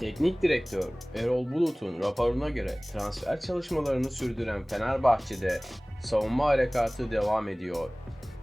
Teknik direktör Erol Bulut'un raporuna göre transfer çalışmalarını sürdüren Fenerbahçe'de savunma harekatı devam ediyor.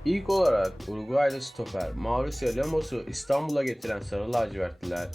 İlk olarak Uruguaylı stoper Mauricio Lemos'u İstanbul'a getiren Sarı Lacivertliler,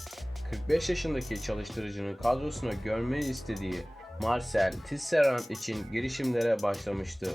45 yaşındaki çalıştırıcının kadrosuna görmeyi istediği Marcel Tisserand için girişimlere başlamıştı.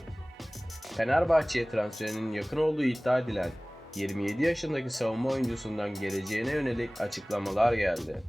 Fenerbahçe'ye transferinin yakın olduğu iddia edilen 27 yaşındaki savunma oyuncusundan geleceğine yönelik açıklamalar geldi.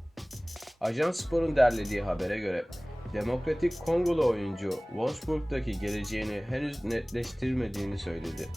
Ajan Spor'un derlediği habere göre Demokratik Kongolu oyuncu Wolfsburg'daki geleceğini henüz netleştirmediğini söyledi.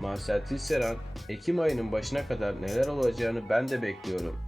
Marcel Tisserand, Ekim ayının başına kadar neler olacağını ben de bekliyorum.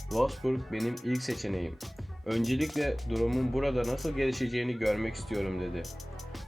Wolfsburg benim ilk seçeneğim. Öncelikle durumun burada nasıl gelişeceğini görmek istiyorum dedi.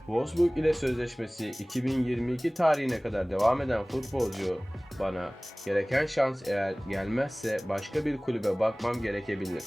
Wolfsburg ile sözleşmesi 2022 tarihine kadar devam eden futbolcu bana gereken şans eğer gelmezse başka bir kulübe bakmam gerekebilir.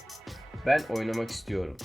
Ben oynamak istiyorum.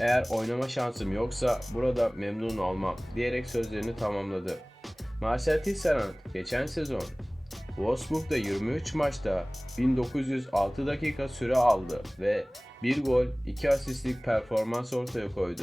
Eğer oynama şansım yoksa burada memnun olmam diyerek sözlerini tamamladı. Marcel Tisserand geçen sezon Wolfsburg'da 23 maçta 1906 dakika süre aldı ve 1 gol 2 asistlik performans ortaya koydu.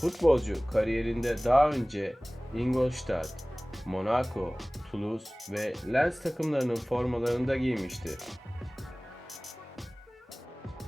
Futbolcu kariyerinde daha önce Ingolstadt, Monaco, Toulouse ve Lens takımlarının formalarını da giymişti.